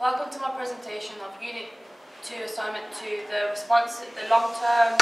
Welcome to my presentation of Unit 2 Assignment 2, the response, the long-term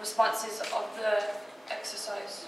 responses of the exercise.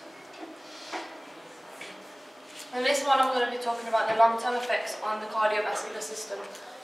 In this one I'm going to be talking about the long-term effects on the cardiovascular system,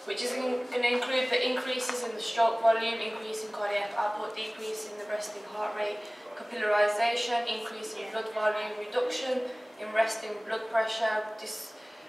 which is going to include the increases in the stroke volume, increase in cardiac output, decrease in the resting heart rate, capillarization, increase in blood volume, reduction in resting blood pressure,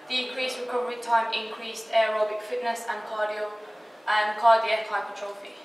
decreased recovery time, increased aerobic fitness and cardio and cardiac hypertrophy.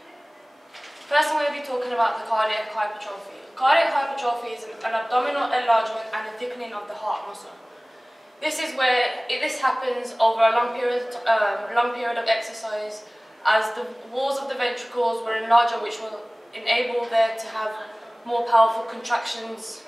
First I'm going to be talking about the cardiac hypertrophy. Cardiac hypertrophy is an abdominal enlargement and a thickening of the heart muscle. This is where it, this happens over a long period, um, long period of exercise as the walls of the ventricles were enlarged which will enable there to have more powerful contractions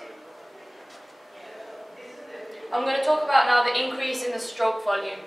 I'm going to talk about now the increase in the stroke volume.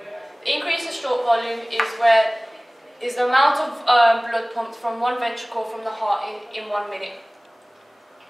The increase in stroke volume is where is the amount of um, blood pumped from one ventricle from the heart in, in one minute.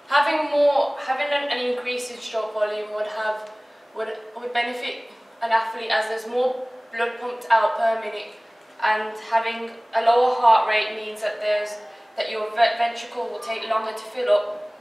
Having more, having an, an increase in stroke volume would have would would benefit an athlete as there's more blood pumped out per minute, and having a lower heart rate means that there's that your ventricle will take longer to fill up,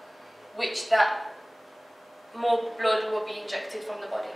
which that more blood will be injected from the body.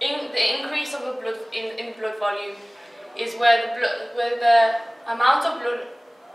In the increase of the blood in, in blood volume is where the blood where the amount of blood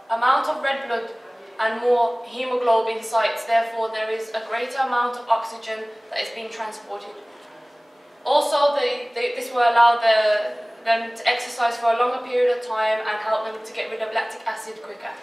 amount of red blood and more hemoglobin sites, therefore there is a greater amount of oxygen that is being transported. Also, they, they, this will allow the, them to exercise for a longer period of time and help them to get rid of lactic acid quicker.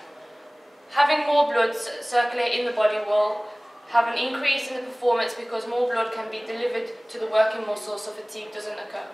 Having more blood circulate in the body will have an increase in the performance because more blood can be delivered to the working muscle so fatigue doesn't occur.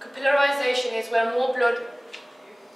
Capillarization is where more blood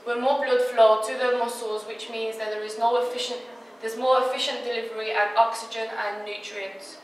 where more blood flow to the muscles which means that there is no efficient there's more efficient delivery of oxygen and nutrients.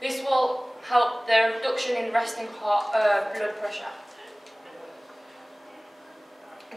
This will help the reduction in resting heart uh, blood pressure.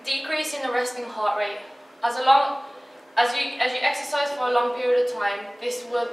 Decrease in the resting heart rate. As, a long, as, you, as you exercise for a long period of time, this will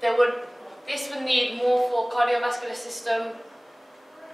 there would, this would need more for cardiovascular system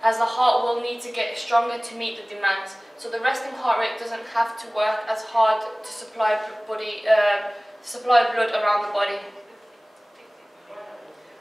as the heart will need to get stronger to meet the demands. So the resting heart rate doesn't have to work as hard to supply body, uh, supply blood around the body.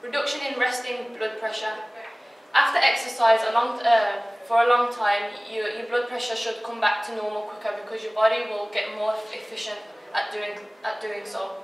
Reduction in resting blood pressure. After exercise a long, uh, for a long time, you, your blood pressure should come back to normal quicker because your body will get more efficient at doing, at doing so.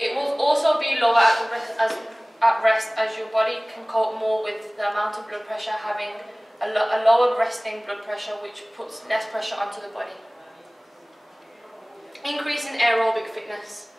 It will also be lower at, rest as, at rest as your body can cope more with the amount of blood pressure having a, lo a lower resting blood pressure which puts less pressure onto the body. Increase in aerobic fitness.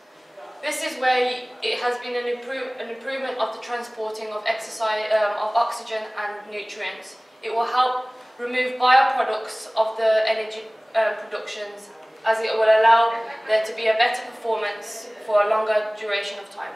This is where it has been an, improve, an improvement of the transporting of exercise, um, of oxygen and nutrients. It will help remove byproducts of the energy uh, productions as it will allow there to be a better performance for a longer duration of time.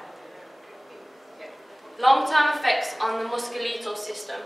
Long-term effects on the musculoskeletal system.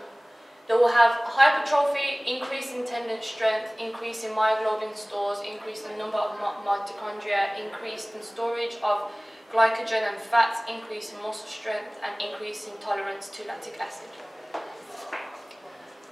They will have hypertrophy, increase in tendon strength, increase in myoglobin stores, increase in number of mitochondria, increase in storage of glycogen and fats, increase in muscle strength, and increase in tolerance to lactic acid.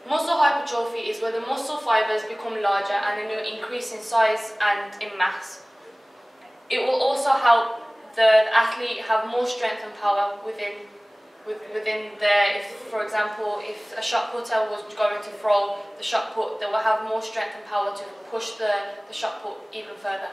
Muscle hypertrophy is where the muscle fibers become larger and they increase in size and in mass. It will also help the athlete have more strength and power within within there. If, for example, if a shot putter was going to throw the shot put, they will have more strength and power to push the, the shot put even further.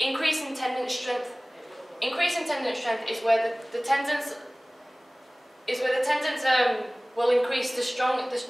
Increase in tendon strength. Increase in tendon strength is where the, the tendons is where the tendons um, will increase the strong, the,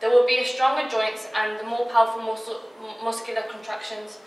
there will be stronger joints and the more powerful muscle, muscular contractions.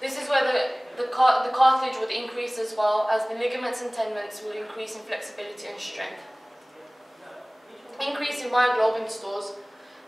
This is where the, the, car, the cartilage would increase as well as the ligaments and tendons will increase in flexibility and strength. Increase in myoglobin stores.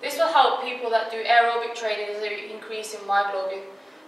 This will help people that do aerobic training they increase in myoglobin.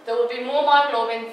There will be more myoglobin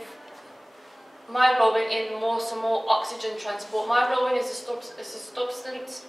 myoglobin in more some more oxygen transport. Myoglobin is a, is a substance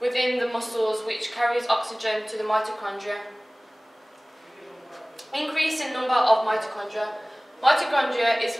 within the muscles which carries oxygen to the mitochondria. Increase in number of mitochondria. Mitochondria is,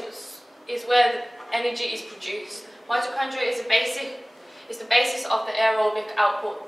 is where energy is produced. Mitochondria is, a basic, is the basis of the aerobic output.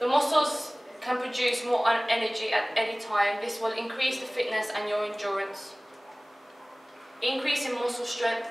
The muscles can produce more energy at any time. This will increase the fitness and your endurance. Increase in muscle strength.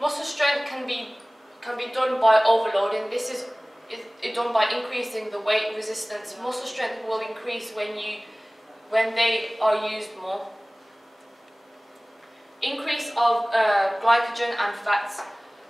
Muscle strength can be can be done by overloading. This is, is, done by increasing the weight resistance. Muscle strength will increase when you when they are used more. Increase of uh, glycogen and fats.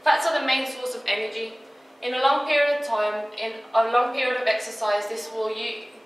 Fats are the main source of energy. In a long period of time, in a long period of exercise, this will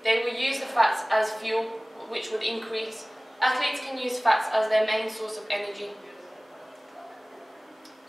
they will use the fats as fuel, which would increase. Athletes can use fats as their main source of energy.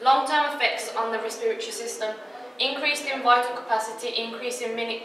Long-term effects on the respiratory system. Increase in vital capacity, increase in minute,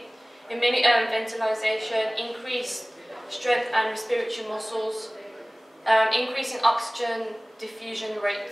in minute um, ventilation, increased strength and respiratory muscles, um, increase in oxygen diffusion rate.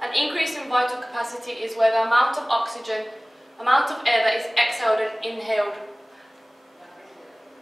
An increase in vital capacity is where the amount of oxygen, amount of air that is exhaled and inhaled.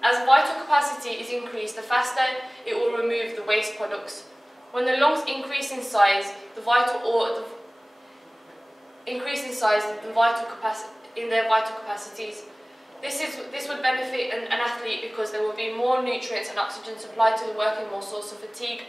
As vital capacity is increased, the faster it will remove the waste products. When the lungs increase in size, the vital or the increase in size, the vital capacity in their vital capacities. This is this would benefit an, an, athlete because there will be more nutrients and oxygen supplied to the working muscles, so fatigue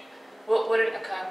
wouldn't occur.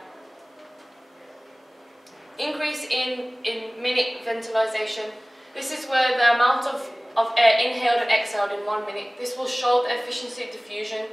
Increase in, in minute ventilation. This is where the amount of, of air inhaled and exhaled in one minute. This will show the efficiency of diffusion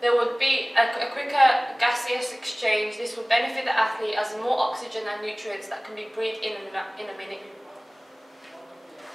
there would be a, a, quicker gaseous exchange. This would benefit the athlete as more oxygen and nutrients that can be breathed in in a, minute.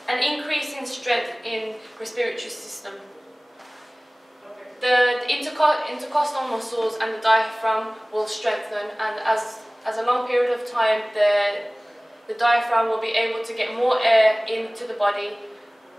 An increase in strength in respiratory system. The, intercostal muscles and the diaphragm will strengthen and as, as a long period of time the, the diaphragm will be able to get more air into the body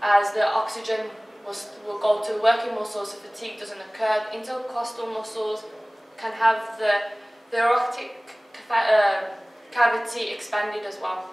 as the oxygen will, go to working muscles so fatigue doesn't occur. Intercostal muscles can have the, aortic uh, cavity expanded as well.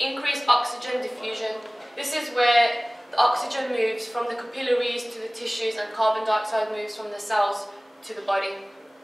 Increased oxygen diffusion. This is where the oxygen moves from the capillaries to the tissues and carbon dioxide moves from the cells to the body.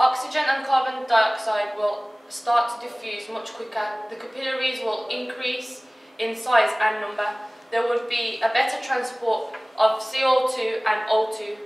Oxygen and carbon dioxide will start to diffuse much quicker. The capillaries will increase in size and number there would be a better transport of CO2 and O2.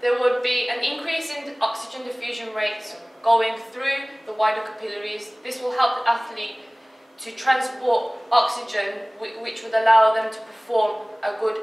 There would be an increase in oxygen diffusion rates going through the wider capillaries. This will help the athlete to transport oxygen, which would allow them to perform a good,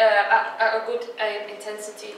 uh, a, a, good uh, intensity.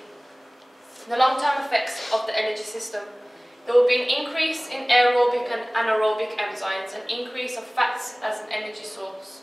The long-term effects of the energy system. There will be an increase in aerobic and anaerobic enzymes, an increase of fats as an energy source.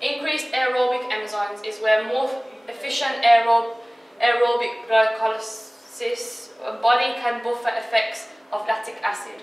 Increased aerobic enzymes is where more efficient aerob aerobic glycolysis uh, body can buffer effects of lactic acid.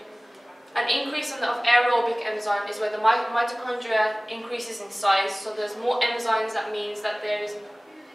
An increase in the of aerobic enzyme is where the mitochondria increases in size, so there's more enzymes that means that there is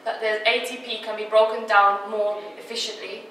that the ATP can be broken down more efficiently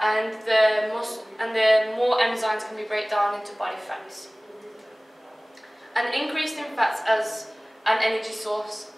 and the, most, and the more enzymes can be broken down into body fats. An increase in fats as an energy source.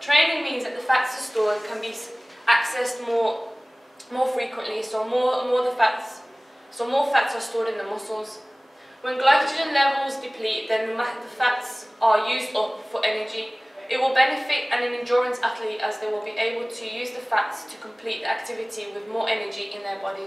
Training means that the fats are stored can be accessed more, more frequently, so more, more the fats, so more fats are stored in the muscles. When glycogen levels deplete, then the fats are used up for energy. It will benefit an endurance athlete as they will be able to use the fats to complete the activity with more energy in their body.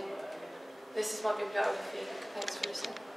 This is my bibliography. Thanks for listening.